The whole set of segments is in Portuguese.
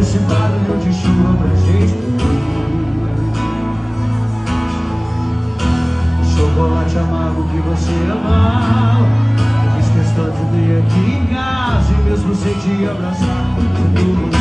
Esse barulho de chuva pra gente Chocolate amargo que você amava Eu fiz questão de vir aqui em casa E mesmo sem te abraçar Tudo você.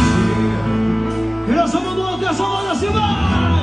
Criança mandou alto, essa mão assim vai! oh,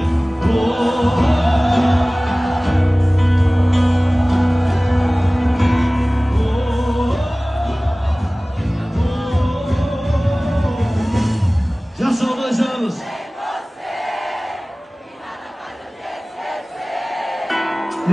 anos.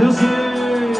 Eu sei.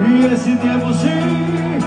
E esse tempo é sim.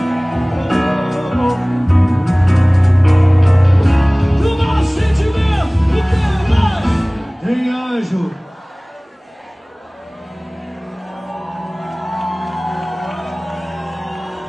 No nosso sentimento, o tempo é mais. Tem anjo.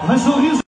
Mas sorriso.